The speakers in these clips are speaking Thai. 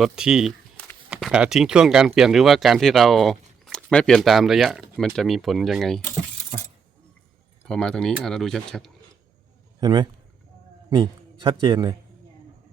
รถที่อ่าทิ้งช่วงการเปลี่ยนหรือว่าการที่เราไม่เปลี่ยนตามระยะ มันจะมีผลยังไงอะพอมาตรงนี้อะเราดูชัดเห็นไหม นี่ชัดเจนเลย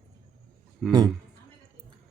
ๆอืนี่ม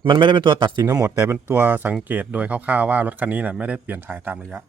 มันไม่ได้เป็นตัวตัดสินทั้งหมด แต่เป็นตัวสังเกตโดยคร่าวๆว่ารถคันนี้น่ะไม่ได้เปลี่ยนถ่ายตามระยะ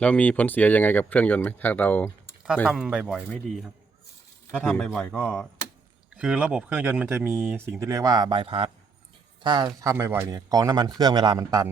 แล้วมีผลเสียยังไงกับเครื่องยนต์ไหมถ้าเรา ถ้าไม่ทำบ่อยๆไม่ดีครับ ถ้าทำบ่อยๆก็ คือระบบเครื่องยนต์มันจะมีสิ่งที่เรียกว่าบายพาสถ้าทำบ่อยๆเนี่ยกรองน้ำมันเครื่องเวลามันตัน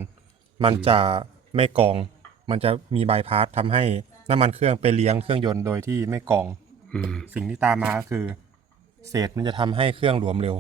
มันจะไม่กรอง มันจะมีบายพาสทำให้น้ำมันเครื่องไปเลี้ยงเครื่องยนต์โดยที่ไม่กรองอืมสิ่งที่ตามมาก็คือ เศษมันจะทำให้เครื่องหลวมเร็ว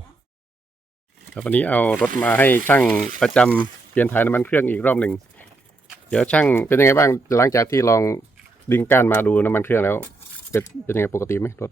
ครับวันนี้เอารถมาให้ช่างประจำเปลี่ยนถ่ายน้ำมันเครื่องอีกรอบหนึ่งเดี๋ยวช่างเป็นยังไงบ้างหลังจากที่ลองดึงก้านมาดูน้ำมันเครื่องแล้ว เป็นเป็นยังไงปกติไหมรถ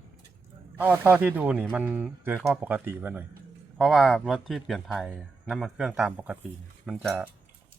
เท่าเท่าที่ดูนี่มันเกินข้อปกติไปหน่อย เพราะว่ารถที่เปลี่ยนไทยน้ำมันเครื่องตามปกติ มันจะ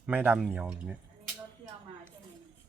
ไม่ดำเหนียวแบบนี้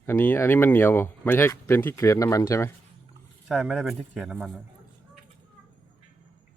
อันนี้อันนี้มันเหนียวไม่ใช่เป็นที่เกลียดน้ำมันใช่ไหมใช่ไม่ได้เป็นที่เกียรน้ำมันนะ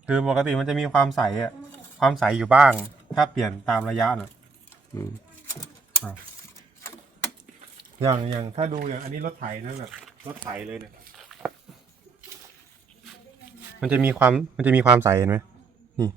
คือปกติมันจะมีความใสอะความใสอยู่บ้าง ถ้าเปลี่ยนตามระยะน่ะอืมอย่างอย่างถ้าดูอย่างอันนี้รถไถนะแบบรถไถเลยเนี่ย มันจะมีความมันจะมีความใสเห็นไหมนี่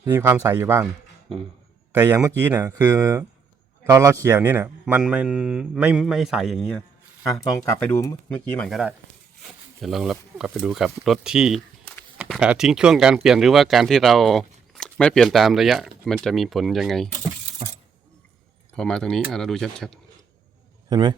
มันจะมีความใสอยู่บ้าง อืมแต่อย่างเมื่อกี้เนี่ยคือ เราเราเขียวนี่เนี่ยมันมันไม่ไม่ใสอย่างนี้นะอะลองกลับไปดูเมื่อกี้ใหม่ก็ได้ เดี๋ยวลองรับกลับไปดูกับรถที่อ่าทิ้งช่วงการเปลี่ยนหรือว่าการที่เราไม่เปลี่ยนตามระยะ มันจะมีผลยังไงอะพอมาตรงนี้อะเราดูชัดเห็นไหม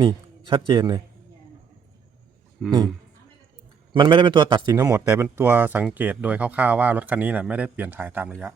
นี่ชัดเจนเลย ๆอืนี่ม มันไม่ได้เป็นตัวตัดสินทั้งหมด แต่เป็นตัวสังเกตโดยคร่าวๆว่ารถคันนี้น่ะไม่ได้เปลี่ยนถ่ายตามระยะ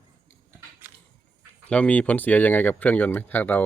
แล้วมีผลเสียยังไงกับเครื่องยนต์ไหมถ้าเรา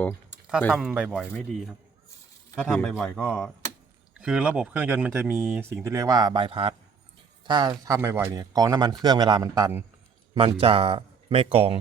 ถ้าไม่ ทำบ่อยๆไม่ดีครับ ถ้าทำบ่อยๆก็ คือระบบเครื่องยนต์มันจะมีสิ่งที่เรียกว่าบายพาสถ้าทำบ่อยๆเนี่ยกรองน้ำมันเครื่องเวลามันตัน มันจะไม่กรอง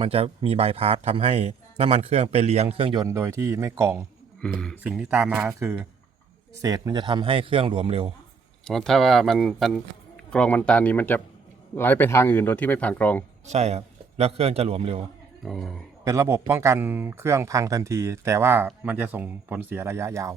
มันจะมีบายพาสทำให้น้ำมันเครื่องไปเลี้ยงเครื่องยนต์โดยที่ไม่กรอง อืมสิ่งที่ตามมาก็คือ เศษมันจะทำให้เครื่องหลวมเร็วเพราะ ถ้าว่ามันมันกรองมันตานี้มันจะไหลไปทางอื่นโดยที่ไม่ผ่านกรองใช่ครับ แล้วเครื่องจะหลวมเร็ว อ๋อเป็นระบบป้องกันเครื่องพังทันที แต่ว่ามันจะส่งผลเสียระยะยาว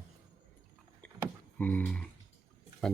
อืม มัน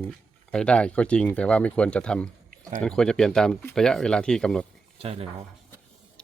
ไปได้ก็จริง แต่ว่าไม่ควรจะทำใช่ มันควรจะเปลี่ยนตามระยะเวลาที่กำหนด ใช่แล้ว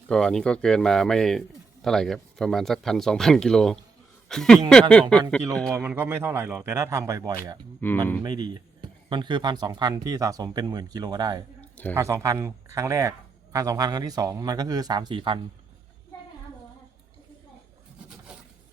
ก็อันนี้ก็เกินมาไม่เท่าไหร่ครับ ประมาณสักพันสองพันกิโล จริงๆพันสองพันกิโลมันก็ไม่เท่าไหร่หรอก แต่ถ้าทำบ่อยๆอะ อืม มันไม่ดี มันคือพันสองพันที่สะสมเป็นหมื่นกิโลได้ใช่พันสองพันครั้งแรกพันสองพันครั้งที่สองมันก็คือสามสี่พัน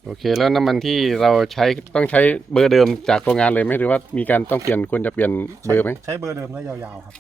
โอเค แล้วน้ำมันที่เราใช้ต้องใช้เบอร์เดิมจากโรงงานเลยไหมหรือว่ามีการต้องเปลี่ยนควรจะเปลี่ยนเบอร์ไหมใช้เบอร์เดิมได้ยาวๆครับ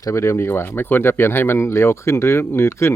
ใช้เบอร์เดิมดีกว่า ไม่ควรจะเปลี่ยนให้มันเร็วขึ้นหรือหนืดขึ้น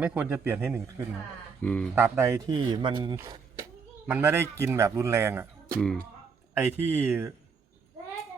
ไม่ควรจะเปลี่ยนให้หนึ่งขึ้นนะอืมตราบใดที่มันมันไม่ได้กินแบบรุนแรงอะ อืมไอ้ที่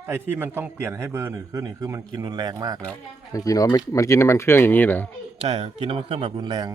ไอ้ที่มันต้องเปลี่ยนให้เบอร์หนึ่งขึ้นนี่คือมันกินรุนแรงมากแล้วเมื่อกี้เนาะไม่มันกินน้ำมันเครื่องอย่างนี้เหรอ ใช่กินน้ำมันเครื่องแบบรุนแรง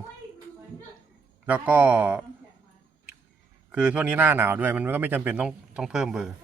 แล้วก็ คือช่วงนี้หน้าหนาวด้วยมันก็ไม่จำเป็นต้องต้องเพิ่มเบอร์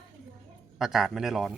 อากาศไม่ได้ร้อน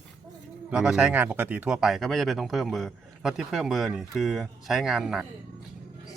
แล้วก็ใช้งานปกติทั่วไป ก็ไม่จำเป็นต้องเพิ่มเบอร์รถที่เพิ่มเบอร์นี่คือใช้งานหนัก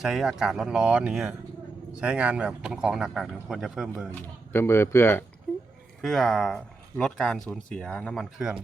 ใช้อากาศร้อนๆนี้ยใช้งานแบบขนของหนักๆถึงควรจะเพิ่มเบอร์อยู่เพิ่มเบอร์เพื่อเพื่อลดการสูญเสียน้ำมันเครื่อง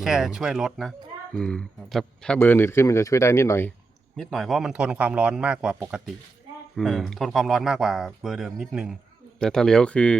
แค่ช่วยลดนะ อืมถ้าถ้าเบอร์หนืดขึ้นมันจะช่วยได้นิดหน่อย นิดหน่อยเพราะว่ามันทนความร้อนมากกว่าปกติอืเอมอทนความร้อนมากกว่าเบอร์เดิมนิดนึง แต่ถ้าเลี้ยวคือ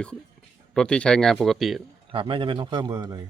รถที่ใช้งานปกติ ครับไม่จำเป็นต้องเพิ่มเบอร์เลย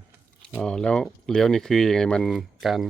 อ๋อแล้วเลี้ยวนี่คือยังไงมันการ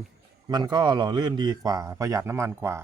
มันก็หล่อลื่นดีกว่า ประหยัดน้ำมันกว่า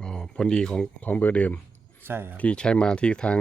อ๋อผลดีของของเบอร์เดิม ใช่ครับที่ใช้มาที่ทาง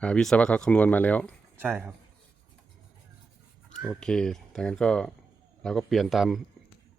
อ่าวิศวะเขาคำนวณมาแล้ว ใช่ครับ โอเคดังนั้นก็ เราก็เปลี่ยนตาม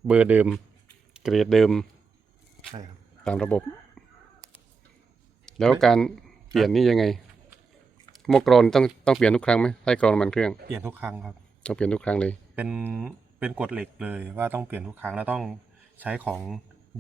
เบอร์เดิม เกรดเดิม ใช่ครับตามระบบ แล้วการเปลี่ยนนี่ยังไงโมกรอนต้องต้องเปลี่ยนทุกครั้งไหมใต้กรองน้ำมันเครื่อง เปลี่ยนทุกครั้งครับ ต้องเปลี่ยนทุกครั้งเลย เป็นเป็นกฎเหล็กเลยว่าต้องเปลี่ยนทุกครั้งแล้วต้องใช้ของ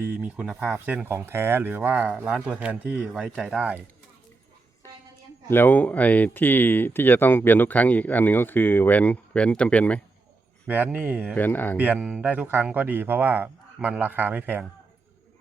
ดีมีคุณภาพเช่นของแท้หรือว่าร้านตัวแทนที่ไว้ใจได้ แล้วไอ้ที่ที่จะต้องเปลี่ยนทุกครั้งอีกอันหนึ่งก็คือแหวนแหวนจำเป็นไหม แหวนนี่แหวนอ่างเปลี่ยนได้ทุกครั้งก็ดี เพราะว่ามันราคาไม่แพง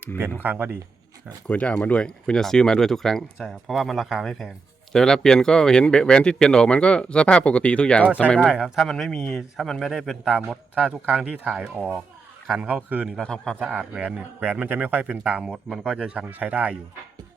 อืมเปลี่ยนทุกครั้งก็ดีครับควรจะเอามาด้วยควรจะครับซื้อมาด้วยทุกครั้งใช่ครับเพราะว่ามันราคาไม่แพง แต่เวลาเปลี่ยนก็เห็นแหวนที่เปลี่ยนออกมันก็สภาพปกติทุกอย่างก็ทำใช้ไมไม่ได้ครับ ถ้ามันไม่มีถ้ามันไม่ได้เป็นตามมด ถ้าทุกครั้งที่ถ่ายออกขันเข้าคืนนี่เราทำความสะอาดแหวนเนี่ยแหวนมันจะไม่ค่อยเป็นตามมด มันก็จะยังใช้ได้อยู่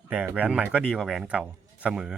แต่แหวนใหม่ก็ดีกว่าแหวนเก่าเสมอ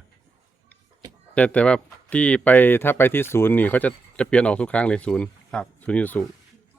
แต่แต่ว่าพี่ไปถ้าไปที่ศูนย์นี่เขาจะจะเปลี่ยนออกทุกครั้งเลยศูนย์ ครับศูนย์ยูสุ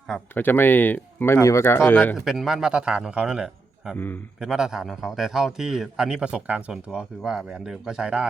ครับเขาจะไม่ไม่มีว่าการก็เออน่าจะเป็นมาตรมาตรฐานของเขานั่นแหละครับอืมเป็นมาตรฐานของเขา แต่เท่าที่อันนี้ประสบการณ์ส่วนตัวก็คือว่าแหวนเดิมก็ใช้ได้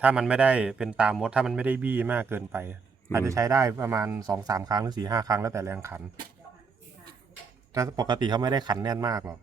ถ้ามันไม่ได้เป็นตามมดถ้ามันไม่ได้บี้มากเกินไปอาจจะใช้ได้ประมาณสองสามครั้งหรือสี่ห้าครั้งแล้วแต่แรงขัน แต่ปกติเขาไม่ได้ขันแน่นมากหรอก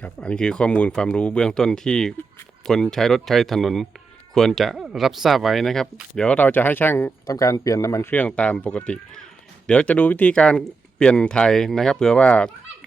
ครับ อันนี้คือข้อมูลความรู้เบื้องต้นที่คนใช้รถใช้ถนน ควรจะรับทราบไว้นะครับ เดี๋ยวเราจะให้ช่างต้องการเปลี่ยนน้ำมันเครื่องตามปกติ เดี๋ยวจะดูวิธีการเปลี่ยนไทยนะครับเผื่อว่า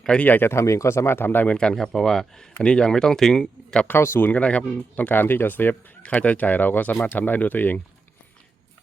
ใครที่อยากจะทำเองก็สามารถทำได้เหมือนกันครับ เพราะว่าอันนี้ยังไม่ต้องถึงกับเข้าศูนย์ก็ได้ครับ ต้องการที่จะเซฟค่าใช้จ่ายเราก็สามารถทำได้ด้วยตัวเอง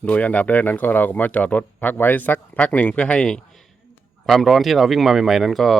โดยอันดับแรกนั้นก็เราก็มาจอดรถพักไว้สักพักหนึ่งเพื่อให้ความร้อนที่เราวิ่งมาใหม่ๆนั้นก็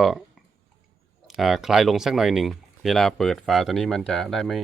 คลายลงสักหน่อยหนึ่ง เวลาเปิดฝาตัวนี้มันจะได้ไม่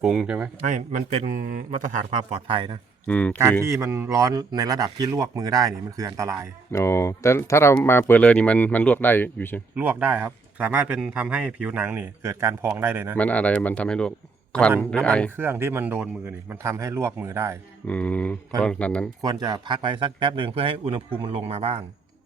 ฟุ้งใช่ไหมไม่มันเป็นมาตรฐานความปลอดภัยนะ อืมการคือที่มันร้อนในระดับที่ลวกมือได้นี่มันคืออันตราย โอ้แต่ถ้าเรามาเปิดเลยนี่มันมันลวกได้อยู่ใช่ไหมลวกได้ครับ สามารถเป็นทำให้ผิวหนังนี่เกิดการพองได้เลยนะมันอะไรมันทำให้ลวกควันน้ำมันหรือน้ำไอมันเครื่องที่มันโดนมือนี่มันทำให้ลวกมือได้ อืมควัก็นนั้นนั้นควรจะพักไว้สักแป๊บหนึ่งเพื่อให้อุณหภูมิมันลงมาบ้าง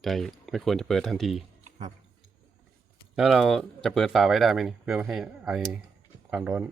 ใจไม่ควรจะเปิดทันทีครับ แล้วเราจะเปิดฝาไว้ได้ไหมนี่เพื่อไม่ให้ไอความร้อน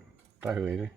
ระเหยด้วย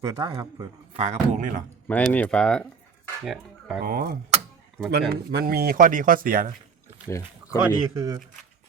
เปิดได้ครับ เปิดฝากระโปรงนี่เหรอ ไม่นี่ฟ้า เนี่ยฝาอ๋อ มันมันเครื่องมันมีข้อดีข้อเสียนะเนี่ยข้อดีคือ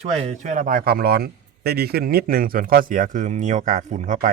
ช่วยช่วยระบายความร้อนได้ดีขึ้นนิดนึง ส่วนข้อเสียคือมีโอกาสฝุ่นเข้าไป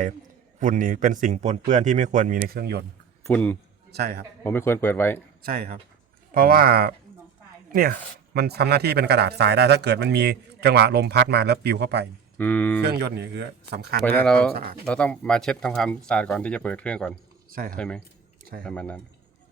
ฝุ่นนี่เป็นสิ่งปนเปื้อนที่ไม่ควรมีในเครื่องยนต์ ฝุ่นใช่ครับ ผมไม่ควรเปิดไว้ ใช่ครับ เพราะว่าเนี่ยมันทำหน้าที่เป็นกระดาษทรายได้ถ้าเกิดมันมีจังหวะลมพัดมาแล้วปลิวเข้าไป อืมเครื่องยนต์นี่คือสำคัญเพราะฉะมานั้กนเราความสะอาดเราต้องมาเช็ดทำความสะอาดก่อนที่จะเปิดเครื่องก่อนใช่ครับใช่ไหมใช่คปรับ ระมาณนั้น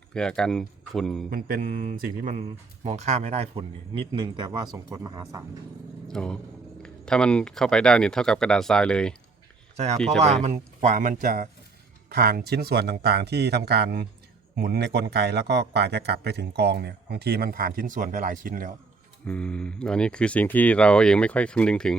เพื่อกันฝุ่นมันเป็นสิ่งที่มันมองข้ามไม่ได้ฝุ่นนี่นิดนึงแต่ว่าส่งผลมหาศาลโอ้ถ้ามันเข้าไปได้นี่เท่ากับกระดาษทรายเลย ใช่ครับที่เพราะจะว่าไป มันกว่ามันจะผ่านชิ้นส่วนต่างๆ ที่ทำการหมุนในกลไก แล้วก็กว่าจะกลับไปถึงกองเนี่ยบางทีมันผ่านชิ้นส่วนไปหลายชิ้นแล้ว อืมอันนี้คือสิ่งที่เราเองไม่ค่อยคำนึงถึง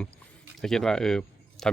ถ้าคิดว่าเออท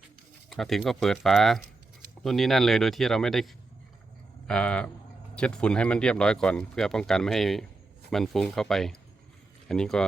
ำมาถึงก็เปิดฝารุ่นนี้นั่นเลยโดยที่เราไม่ได้เช็ดฝุ่นให้มันเรียบร้อยก่อน เพื่อป้องกันไม่ให้มันฟุ้งเข้าไป อันนี้ก็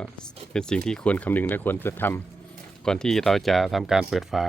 เป็นสิ่งที่ควรคำนึงและควรจะทำก่อนที่เราจะทำการเปิดฝา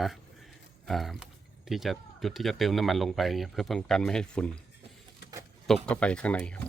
ที่จะจุดที่จะเติมน้ำมันลงไป เพื่อป้องกันไม่ให้ฝุ่นตกเข้าไปข้างในครับ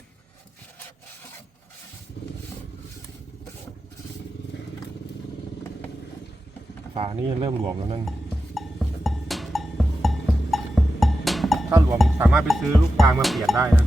ฝานี่เริ่มหลวมแล้วนั่นถ้าหลวมสามารถไปซื้อลูกยางมาเปลี่ยนได้นะ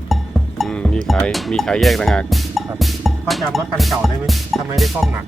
อืมมีขายมีขายแยกต่างหากครับพ่อจำรถคันเก่าได้ไหมทำไมได้ซ่อมหนัก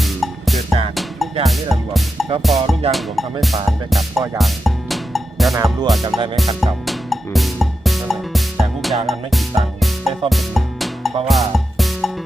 อืมเกิดจากลูกยางนี่แหละหลวม แล้วพอลูกยางหลวมทำให้ฝาไปกับข้อยางแล้วน้ำรั่วจำได้ไหมคันเก่าอืมนั่นแหละแต่ลูกยางมันไม่กี่ตังค์ได้ซ่อมเป็นหมื่นเพราะว่า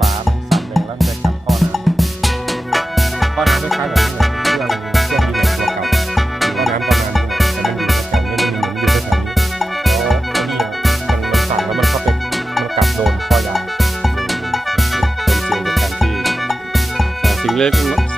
ฝามันสั่นแรงแล้วมันไปจับข้อน้ำข้อน้ำคล้ายๆแบบเหมือนเครื่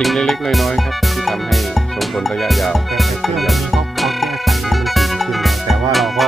สิ่งเล็กๆน้อยๆครับ ที่ทำให้ส่งผลระยะยาวแต่ไอ้เครื่องนี้เขาเขาแก้ไขให้มันสีขึ้นแล้วแต่ว่าเราก็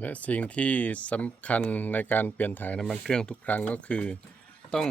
และสิ่งที่สำคัญในการเปลี่ยนถ่ายน้ำมันเครื่องทุกครั้งก็คือ ต้อง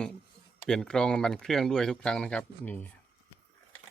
เปลี่ยนกรองน้ำมันเครื่องด้วยทุกครั้งนะครับนี่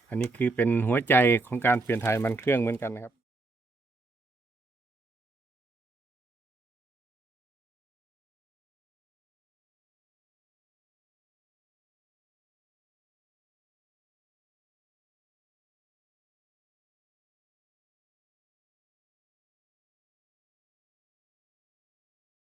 อันนี้คือเป็นหัวใจของการเปลี่ยนถ่ายน้ำมันเครื่องเหมือนกันนะครับ